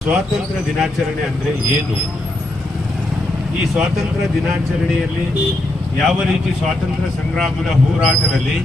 ಸ್ವಾತಂತ್ರ್ಯ ದಿನಾಚರಣೆ ಅಂದರೆ ಏನು? ಈ ಸ್ವಾತಂತ್ರ್ಯ ದಿನಾಚರಣೆಯಲ್ಲಿ ಯಾವ ರೀತಿ ಸ್ವಾತಂತ್ರ್ಯ ಸಂಗ್ರಾಮದ ಹೋರಾಟದಲ್ಲಿ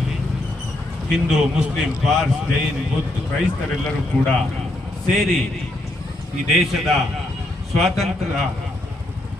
ಹಿಂದೂ, ಮುಸ್ಲಿಂ, ಪಾರ್ಸ್, ಜೈನ್, ಬುದ್ಧ, ಕ್ರೈಸ್ತರೆಲ್ಲರೂ ಕೂಡ ಸೇರಿ ಈ ದೇಶದ ಸ್ವಾತಂತ್ರ್ಯ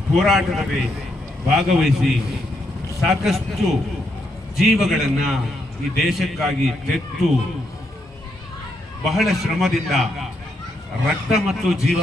ಹೋರಾಟದಲ್ಲಿ ಭಾಗವಹಿಸಿ ಸಾಕಷ್ಟು ಜೀವಗಳನ್ನು ಈ ದೇಶಕ್ಕಾಗಿ ತೆತ್ತು ಬಹಳ ಶ್ರಮದಿಂದ ರಕ್ತ ಮತ್ತು ಜೀವ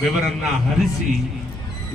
ಬೆವರನ್ನ ಹರಿಸಿ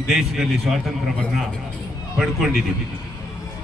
ದೇಶದಲ್ಲಿ ಸ್ವಾತಂತ್ರ್ಯವನ್ನ ಪಡ್ಕೊಂಡಿದ್ದೀವಿ.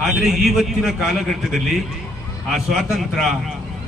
ಆದರೆ ಇವತ್ತಿನ ಕಾಲಘಟ್ಟದಲ್ಲಿ ಆ ಸ್ವಾತಂತ್ರ್ಯ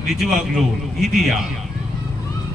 ನಿಜವಾಗ್ಲೂ ಇದೆಯಾ?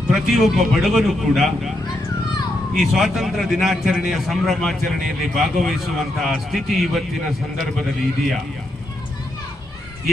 ಪ್ರತಿಯೊಬ್ಬ ಬಡವನು ಕೂಡ ಈ ಸ್ವಾತಂತ್ರ್ಯ ದಿನಾಚರಣೆಯ ಸಂಭ್ರಮಾಚರಣೆಯಲ್ಲಿ ಭಾಗವಹಿಸುವಂತಹ ಸ್ಥಿತಿ ಇವತ್ತಿನ ಸಂದರ್ಭದಲ್ಲಿ ಇದೆಯಾ?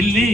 ಇಲ್ಲಿ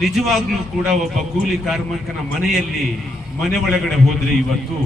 ನಿಜವಾಗ್ಲೂ ಕೂಡ ಒಬ್ಬ ಕೂಲಿ ಕಾರ್ಮಿಕನ ಮನೆಯಲ್ಲಿ ಮನೆ ಒಳಗಡೆ ಹೋದ್ರೆ ಇವತ್ತು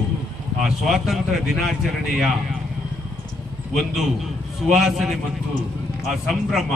ಆ ಸ್ವಾತಂತ್ರ್ಯ ದಿನಾಚರಣೆಯ ಒಂದು ಸುವಾಸನೆ ಮತ್ತು ಆ ಸಂಭ್ರಮ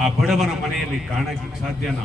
ಆ ಬಡವನ ಮನೆಯಲ್ಲಿ ಕಾಣಕ್ಕೆ ಸಾಧ್ಯನ?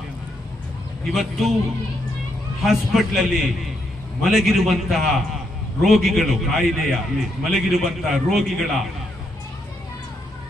ಇವತ್ತು ಹಾಸ್ಪಿಟ್ಲಲ್ಲಿ ಮಲಗಿರುವಂತಹ ರೋಗಿಗಳು, ಕಾಯಿಲೆಯ ಮಲಗಿರುವಂತಹ ರೋಗಿಗಳ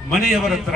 ಮನೆಯವರ ಹತ್ರ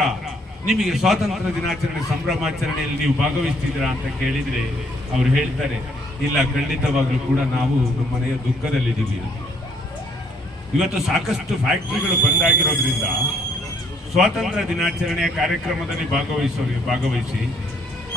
ನಿಮಗೆ ಸ್ವಾತಂತ್ರ್ಯ ದಿನಾಚರಣೆ, ಸಂಭ್ರಮಾಚರಣೆಯಲ್ಲಿ ನೀವು ಭಾಗವಹಿಸ್ತಿದ್ದೀರಾ ಅಂತ ಕೇಳಿದ್ರೆ ಅವರು ಹೇಳ್ತಾರೆ, ಇಲ್ಲ, ಖಂಡಿತವಾಗಲೂ ಕೂಡ ನಾವು ನಮ್ಮ ಮನೆಯ ದುಃಖದಲ್ಲಿದ್ದೀವಿ. ಇವತ್ತು ಸಾಕಷ್ಟು ಫ್ಯಾಕ್ಟ್ರಿಗಳು ಬಂದಾಗಿರೋದ್ರಿಂದ ಸ್ವಾತಂತ್ರ್ಯ ದಿನಾಚರಣೆಯ ಕಾರ್ಯಕ್ರಮದಲ್ಲಿ ಭಾಗವಹಿಸೋ ಭಾಗವಹಿಸಿ,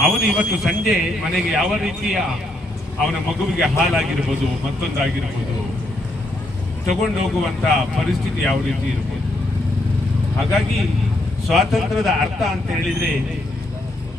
ಅವನು ಇವತ್ತು ಸಂಜೆ ಮನೆಗೆ ಯಾವ ರೀತಿಯ ಅವನ ಮಗುವಿಗೆ ಹಾಲಾಗಿರ್ಬೋದು, ಮತ್ತೊಂದಾಗಿರ್ಬೋದು ತಗೊಂಡು ಹೋಗುವಂತ ಪರಿಸ್ಥಿತಿ ಯಾವ ರೀತಿ ಇರ್ಬೋದು ಹಾಗಾಗಿ ಸ್ವಾತಂತ್ರ್ಯದ ಅರ್ಥ ಅಂತ ಹೇಳಿದ್ರೆ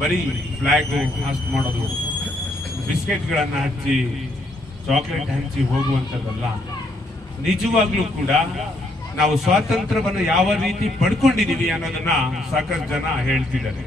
ಬರೀ ಫ್ಲಾಗ್ ಹಾಸ್ಟ್ ಮಾಡೋದು, ಬಿಸ್ಕೆಟ್ಗಳನ್ನು ಹಚ್ಚಿ ಚಾಕ್ಲೇಟ್ ಹಂಚಿ ಹೋಗುವಂಥದ್ದಲ್ಲ. ನಿಜವಾಗ್ಲೂ ಕೂಡ ನಾವು ಸ್ವಾತಂತ್ರ್ಯವನ್ನು ಯಾವ ರೀತಿ ಪಡ್ಕೊಂಡಿದ್ದೀವಿ ಅನ್ನೋದನ್ನ ಸಾಕಷ್ಟು ಜನ ಹೇಳ್ತಿದ್ದಾರೆ.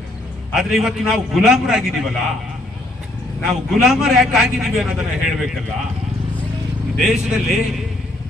ಆದ್ರೆ ಇವತ್ತು ನಾವು ಗುಲಾಮರಾಗಿದ್ದೀವಲ್ಲ, ನಾವು ಗುಲಾಮರು ಯಾಕೆ ಆಗಿದ್ದೀವಿ ಅನ್ನೋದನ್ನ ಹೇಳ್ಬೇಕಲ್ಲ? ಈ ದೇಶದಲ್ಲಿ,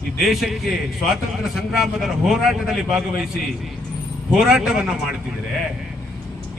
ಈ ದೇಶಕ್ಕೆ ಸ್ವಾತಂತ್ರ್ಯ ಸಂಗ್ರಾಮದ ಹೋರಾಟದಲ್ಲಿ ಭಾಗವಹಿಸಿ ಹೋರಾಟವನ್ನ ಮಾಡ್ತಿದ್ರೆ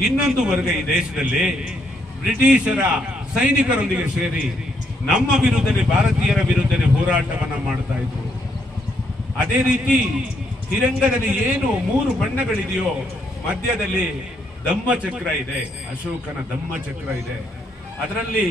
ಇನ್ನೊಂದು ವರ್ಗ ಈ ದೇಶದಲ್ಲಿ ಬ್ರಿಟಿಷರ ಸೈನಿಕರೊಂದಿಗೆ ಸೇರಿ ನಮ್ಮ ವಿರುದ್ಧನೇ, ಭಾರತೀಯರ ವಿರುದ್ಧನೇ ಹೋರಾಟವನ್ನ ಮಾಡ್ತಾ ಇದ್ರು. ಅದೇ ರೀತಿ ತಿರಂಗದಲ್ಲಿ ಏನು ಮೂರು ಬಣ್ಣಗಳಿದೆಯೋ, ಮಧ್ಯದಲ್ಲಿ ದಮ್ಮ ಚಕ್ರ ಇದೆ, ಅಶೋಕನ ದಮ್ಮ ಚಕ್ರ ಇದೆ. ಅದರಲ್ಲಿ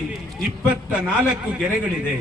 ಇಪ್ಪತ್ತ ನಾಲ್ಕು ಗೆರೆಗಳಿದೆ.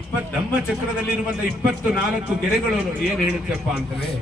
ಇಪ್ಪತ್ ದಮ್ಮ ಚಕ್ರದಲ್ಲಿರುವಂತಹ ಇಪ್ಪತ್ತು ನಾಲ್ಕು ಗೆರೆಗಳು ಏನ್ ಹೇಳುತ್ತಪ್ಪ ಅಂತಂದ್ರೆ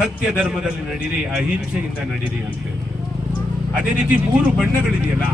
ಸತ್ಯ ಧರ್ಮದಲ್ಲಿ ನಡೀರಿ, ಅಹಿಂಸೆಯಿಂದ ನಡೀರಿ ಅಂತ ಅದೇ ರೀತಿ ಮೂರು ಬಣ್ಣಗಳಿದೆಯಲ್ಲ,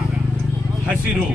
ಹಸಿರು,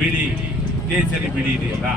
ಬಿಳಿ, ಕೇಸರಿ, ಬಿಳಿ ಇದೆಯಲ್ಲ,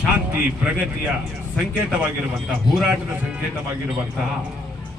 ಶಾಂತಿ, ಪ್ರಗತಿಯ ಸಂಕೇತವಾಗಿರುವಂತಹ ಹೋರಾಟದ ಸಂಕೇತವಾಗಿರುವಂತಹ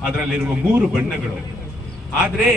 ಅದರಲ್ಲಿರುವ ಮೂರು ಬಣ್ಣಗಳು. ಆದರೆ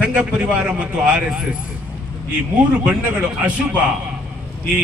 ಸಂಘ ಪರಿವಾರ ಮತ್ತು ಆರ್ ಎಸ್ ಎಸ್ ಈ ಮೂರು ಬಣ್ಣಗಳು ಅಶುಭ. ಈ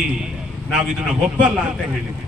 ನಾವು ಇದನ್ನ ಒಪ್ಪಲ್ಲ ಅಂತ ಹೇಳಿದ್ವಿ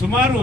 ಸುಮಾರು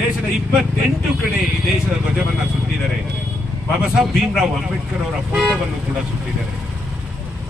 ದೇಶದ ಇಪ್ಪತ್ತೆಂಟು ಕಡೆ ಈ ದೇಶದ ಧ್ವಜವನ್ನ ಸುತ್ತಿದ್ದಾರೆ. ಬಾಬಾ ಸಾಹೇಬ್ ಭೀಮರಾವ್ ಅಂಬೇಡ್ಕರ್ ಅವರ ಫೋಟೋವನ್ನು ಕೂಡ ಸುಟ್ಟಿದ್ದಾರೆ.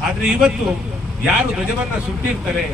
ಆದರೆ ಇವತ್ತು ಯಾರು ಧ್ವಜವನ್ನ ಸುಟ್ಟಿರ್ತಾರೆ,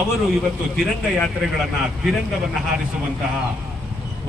ಅವರು ಇವತ್ತು ತಿರಂಗ ಯಾತ್ರೆಗಳನ್ನ, ತಿರಂಗವನ್ನ ಹಾರಿಸುವಂತಹ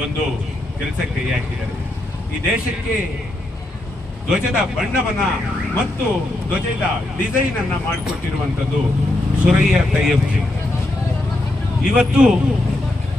ಒಂದು ಕೆಲಸಕ್ಕೆ ಕೈ ಹಾಕಿದ್ದಾರೆ. ಈ ದೇಶಕ್ಕೆ ಧ್ವಜದ ಬಣ್ಣವನ್ನ ಮತ್ತು ಧ್ವಜದ ಡಿಸೈನ್ ಅನ್ನ ಮಾಡಿಕೊಟ್ಟಿರುವಂತದ್ದು ಸುರಯ್ಯ ತಯ್ಯಬ್ಜಿ ಇವತ್ತು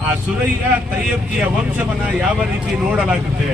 ಆ ಸುರಯ್ಯ ತಯ್ಯಪ್ಪಿಯ ವಂಶವನ್ನ ಯಾವ ರೀತಿ ನೋಡಲಾಗುತ್ತೆ?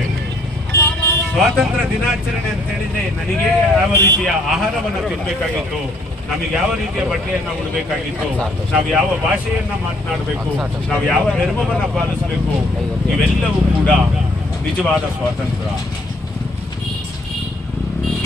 ಸ್ವಾತಂತ್ರ್ಯ ದಿನಾಚರಣೆ ಅಂತ ಹೇಳಿದ್ರೆ ನನಗೆ ಯಾವ ರೀತಿಯ ಆಹಾರವನ್ನು ತಿನ್ಬೇಕಾಗಿತ್ತು? ನಮಗೆ ಯಾವ ರೀತಿಯ ಬಟ್ಟೆಯನ್ನ ಉಡಬೇಕಾಗಿತ್ತು? ನಾವು ಯಾವ ಭಾಷೆಯನ್ನ ಮಾತನಾಡಬೇಕು? ನಾವು ಯಾವ ಧರ್ಮವನ್ನ ಪಾಲಿಸಬೇಕು? ಇವೆಲ್ಲವೂ ಕೂಡ ನಿಜವಾದ ಸ್ವಾತಂತ್ರ್ಯ.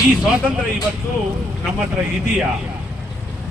ಈ ಸ್ವಾತಂತ್ರ್ಯ ಇವತ್ತು ನಮ್ಮ ಹತ್ರ ಇದೆಯಾ?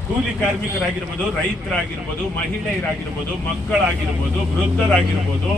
ಕೂಲಿ ಕಾರ್ಮಿಕರಾಗಿರ್ಬೋದು, ರೈತರಾಗಿರ್ಬೋದು, ಮಹಿಳೆಯರಾಗಿರ್ಬೋದು, ಮಕ್ಕಳಾಗಿರ್ಬೋದು, ವೃದ್ಧರಾಗಿರ್ಬೋದು,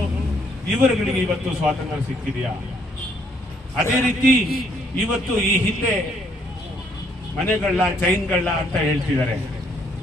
ಇವರುಗಳಿಗೆ ಇವತ್ತು ಸ್ವಾತಂತ್ರ್ಯ ಸಿಕ್ಕಿದೆಯಾ? ಅದೇ ರೀತಿ ಇವತ್ತು ಈ ಹಿಂದೆ ಮನೆಗಳ್ಳ, ಚೈನ್ಗಳ್ಳ ಅಂತ ಹೇಳ್ತಿದ್ದಾರೆ.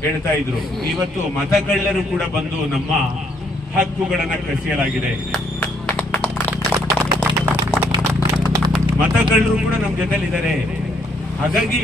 ಹೇಳ್ತಾ ಇದ್ರು. ಇವತ್ತು ಮತಗಳ್ಳರು ಕೂಡ ಬಂದು ನಮ್ಮ ಹಕ್ಕುಗಳನ್ನ ಕಸಿಯಲಾಗಿದೆ. ಮತಗಳ್ಳರು ಕೂಡ ನಮ್ಮ ಜೊತೆಲಿದ್ದಾರೆ. ಹಾಗಾಗಿ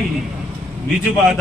ನಿಜವಾದ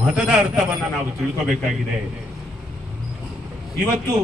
ಮತದ ಅರ್ಥವನ್ನ ನಾವು ತಿಳ್ಕೋಬೇಕಾಗಿದೆ. ಇವತ್ತು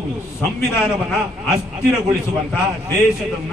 ಸಂವಿಧಾನವನ್ನ ಅಸ್ಥಿರಗೊಳಿಸುವಂತಹ ದೇಶದನ್ನ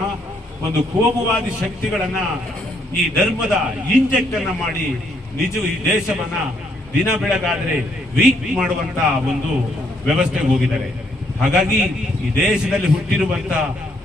ಒಂದು ಕೋಮುವಾದಿ ಶಕ್ತಿಗಳನ್ನ ಈ ಧರ್ಮದ ಇಂಜೆಕ್ಟ್ ಅನ್ನ ಮಾಡಿ ನಿಜ ಈ ದೇಶವನ್ನ ದಿನ ಬೆಳಗಾದ್ರೆ ವೀಕ್ ಮಾಡುವಂತ ಒಂದು ವ್ಯವಸ್ಥೆಗೆ ಹೋಗಿದ್ದಾರೆ. ಹಾಗಾಗಿ ಈ ದೇಶದಲ್ಲಿ ಹುಟ್ಟಿರುವಂತ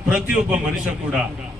ಪ್ರತಿಯೊಬ್ಬ ಮನುಷ್ಯ ಕೂಡ,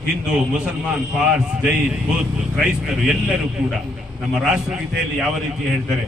ಹಿಂದೂ, ಮುಸಲ್ಮಾನ್, ಪಾರ್ಸ್, ಜೈನ್, ಬೌದ್ಧ, ಕ್ರೈಸ್ತರು ಎಲ್ಲರೂ ಕೂಡ ನಮ್ಮ ರಾಷ್ಟ್ರಗೀತೆಯಲ್ಲಿ ಯಾವ ರೀತಿ ಹೇಳ್ತಾರೆ?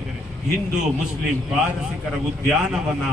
ಹಿಂದೂ ಮುಸ್ಲಿಂ ಪಾರಸಿಕರ ಉದ್ಯಾನವನ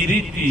ಈ ರೀತಿ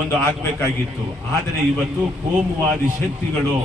ಒಂದು ಆಗಬೇಕಾಗಿತ್ತು. ಆದರೆ ಇವತ್ತು ಕೋಮುವಾದಿ ಶಕ್ತಿಗಳು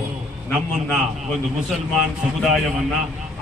ನಮ್ಮನ್ನ ಒಂದು ಮುಸಲ್ಮಾನ್ ಸಮುದಾಯವನ್ನ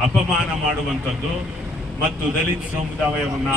ಅಪಮಾನ ಮಾಡುವಂಥದ್ದು ಮತ್ತು ದಲಿತ ಸಮುದಾಯವನ್ನ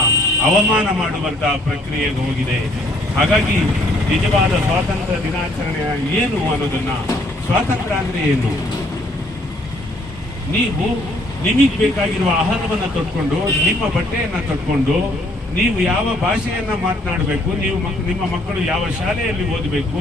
ಅವಮಾನ ಮಾಡುವಂತಹ ಪ್ರಕ್ರಿಯೆಗೆ ಹೋಗಿದೆ. ಹಾಗಾಗಿ ನಿಜವಾದ ಸ್ವಾತಂತ್ರ್ಯ ದಿನಾಚರಣೆ ಏನು ಅನ್ನೋದನ್ನ, ಸ್ವಾತಂತ್ರ್ಯ ಅಂದ್ರೆ ಏನು? ನೀವು ನಿಮಗೆ ಬೇಕಾಗಿರುವ ಆಹಾರವನ್ನು ತೊಟ್ಕೊಂಡು ನಿಮ್ಮ ಬಟ್ಟೆಯನ್ನು ತೊಟ್ಕೊಂಡು ನೀವು ಯಾವ ಭಾಷೆಯನ್ನು ಮಾತನಾಡಬೇಕು, ನೀವು ನಿಮ್ಮ ಮಕ್ಕಳು ಯಾವ ಶಾಲೆಯಲ್ಲಿ ಓದಬೇಕು,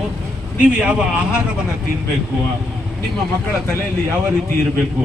ನೀವು ಯಾವ ಆಹಾರವನ್ನು ತಿನ್ನಬೇಕು ನಿಮ್ಮ ಮಕ್ಕಳ ತಲೆಯಲ್ಲಿ ಯಾವ ರೀತಿ ಇರಬೇಕು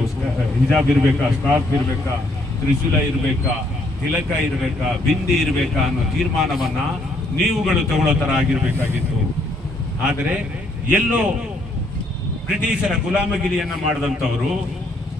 ಹಿಜಾಬ್ ಇರಬೇಕಾ, ಸ್ಕಾರ್ಫ್ ಇರಬೇಕಾ, ತ್ರಿಶೂಲ ಇರಬೇಕಾ, ತಿಲಕ ಇರಬೇಕಾ, ಬಿಂದಿ ಇರಬೇಕಾ ಅನ್ನೋ ತೀರ್ಮಾನವನ್ನ ನೀವುಗಳು ತಗೊಳ್ಳೋ ತರ ಆಗಿರಬೇಕಾಗಿತ್ತು. ಆದರೆ ಎಲ್ಲೋ ಬ್ರಿಟಿಷರ ಗುಲಾಮಗಿರಿಯನ್ನ ಮಾಡಿದಂತವರು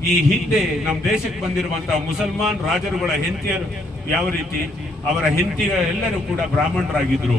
ಈ ಹಿಂದೆ ನಮ್ಮ ದೇಶಕ್ಕೆ ಬಂದಿರುವಂತಹ ಮುಸಲ್ಮಾನ್ ರಾಜರುಗಳ ಹೆಂಡತಿಯರು ಯಾವ ರೀತಿ, ಅವರ ಹೆಂಡತಿಗಳೆಲ್ಲರೂ ಕೂಡ ಬ್ರಾಹ್ಮಣರಾಗಿದ್ರು.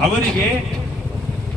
ಅವರಿಗೆ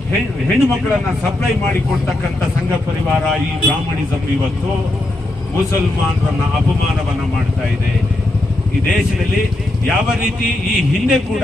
ಹೆಣ್- ಹೆಣ್ಣು ಮಕ್ಕಳನ್ನ ಸಪ್ಲೈ ಮಾಡಿ ಕೊಡ್ತಕ್ಕಂಥ ಸಂಘ ಪರಿವಾರ ಈ ಬ್ರಾಹ್ಮಣಿಸಂ ಇವತ್ತು ಮುಸಲ್ಮಾನರನ್ನ ಅಪಮಾನವನ್ನ ಮಾಡ್ತಾ ಇದೆ. ಈ ದೇಶದಲ್ಲಿ ಯಾವ ರೀತಿ ಈ ಹಿಂದೆ ಕೂಡ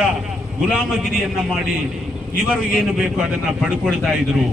ಗುಲಾಮಗಿರಿಯನ್ನ ಮಾಡಿ ಇವರಿಗೇನು ಬೇಕು ಅದನ್ನ ಪಡ್ಕೊಳ್ತಾ ಇದ್ರು.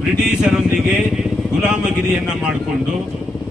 ಬ್ರಿಟಿಷರೊಂದಿಗೆ ಗುಲಾಮಗಿರಿಯನ್ನ ಮಾಡಿಕೊಂಡು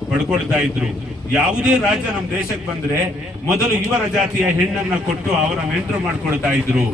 ಪಡ್ಕೊಳ್ತಾ ಇದ್ರು. ಯಾವುದೇ ರಾಜ ನಮ್ಮ ದೇಶಕ್ಕೆ ಬಂದ್ರೆ ಮೊದಲು ಇವರ ಜಾತಿಯ ಹೆಣ್ಣನ್ನ ಕೊಟ್ಟು ಅವರ ನೆಂಟರು ಮಾಡ್ಕೊಳ್ತಾ ಇದ್ರು.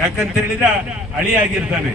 ಯಾಕಂತ ಹೇಳಿದ್ರೆ ಅಳಿಯಾಗಿರ್ತಾನೆ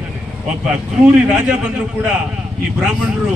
ಒಬ್ಬ ಕ್ರೂರಿ ರಾಜ ಬಂದ್ರು ಕೂಡ ಈ ಬ್ರಾಹ್ಮಣರು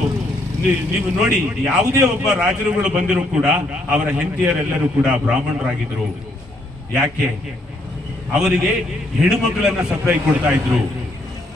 ನೀವು ನೋಡಿ, ಯಾವುದೇ ಒಬ್ಬ ರಾಜರುಗಳು ಬಂದಿರೂ ಕೂಡ ಅವರ ಹೆಂಡತಿಯರೆಲ್ಲರೂ ಕೂಡ ಬ್ರಾಹ್ಮಣರಾಗಿದ್ರು. ಯಾಕೆ? ಅವರಿಗೆ ಹೆಣ್ಣುಮಕ್ಕಳನ್ನ ಸಪ್ಲೈ ಕೊಡ್ತಾ ಇದ್ರು.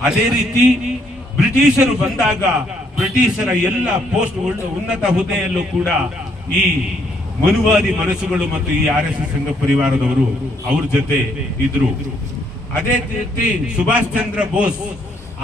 ಅದೇ ರೀತಿ ಬ್ರಿಟಿಷರು ಬಂದಾಗ ಬ್ರಿಟಿಷರ ಎಲ್ಲ ಪೋಸ್ಟ್ ಉನ್ನತ ಹುದ್ದೆಯಲ್ಲೂ ಕೂಡ ಈ ಮನುವಾದಿ ಮನಸ್ಸುಗಳು ಮತ್ತು ಈ ಆರ್ ಎಸ್ ಎಸ್ ಸಂಘ ಪರಿವಾರದವರು ಅವ್ರ ಜೊತೆ ಇದ್ರು. ಅದೇ ರೀತಿ ಸುಭಾಷ್ ಚಂದ್ರ ಬೋಸ್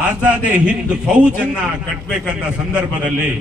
ಆಜಾದೆ ಹಿಂದ್ ಫೌಜ್ ಅನ್ನ ಕಟ್ಟಬೇಕಂತ ಸಂದರ್ಭದಲ್ಲಿ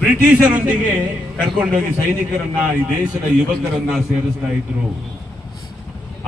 ಬ್ರಿಟಿಷರೊಂದಿಗೆ ಕರ್ಕೊಂಡೋಗಿ ಸೈನಿಕರನ್ನ, ಈ ದೇಶದ ಯುವಕರನ್ನ ಸೇರಿಸ್ತಾ ಇದ್ರು.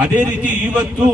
ಅದೇ ರೀತಿ ಇವತ್ತು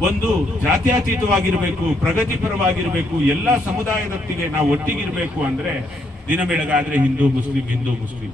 ಒಂದು ಜಾತ್ಯತೀತವಾಗಿರಬೇಕು, ಪ್ರಗತಿಪರವಾಗಿರಬೇಕು, ಎಲ್ಲ ಸಮುದಾಯದೊತ್ತಿಗೆ ನಾವು ಒಟ್ಟಿಗಿರಬೇಕು ಅಂದ್ರೆ ದಿನ ಬೆಳಗಾದ್ರೆ ಹಿಂದೂ, ಮುಸ್ಲಿಂ ಹಿಂದೂ, ಮುಸ್ಲಿಂ.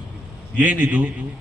ಏನಿದು?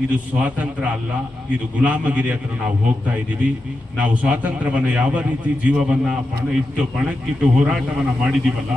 ಇದು ಸ್ವಾತಂತ್ರ್ಯ ಅಲ್ಲ, ಇದು ಗುಲಾಮಗಿರಿ ಹತ್ರ ನಾವು ಹೋಗ್ತಾ ಇದ್ದೀವಿ. ನಾವು ಸ್ವಾತಂತ್ರ್ಯವನ್ನ ಯಾವ ರೀತಿ ಜೀವವನ್ನ ಪಣ ಇಟ್ಟು, ಪಣಕ್ಕಿಟ್ಟು ಹೋರಾಟವನ್ನ ಮಾಡಿದೀವಲ್ಲ,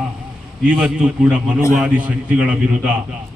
ಇವತ್ತು ಕೂಡ ಮನುವಾದಿ ಶಕ್ತಿಗಳ ವಿರುದ್ಧ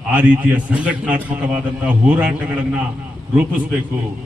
ಆ ರೀತಿಯ ಸಂಘಟನಾತ್ಮಕವಾದಂತಹ ಹೋರಾಟಗಳನ್ನ ರೂಪಿಸಬೇಕು,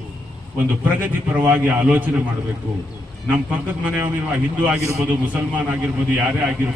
ಒಂದು ಪ್ರಗತಿಪರವಾಗಿ ಆಲೋಚನೆ ಮಾಡಬೇಕು. ನಮ್ಮ ಪಕ್ಕದ ಮನೆಯವನಿರುವ ಹಿಂದೂ ಆಗಿರ್ಬೋದು ಮುಸಲ್ಮಾನ್ ಆಗಿರ್ಬೋದು ಯಾರೇ ಆಗಿರ್ಬೋದು.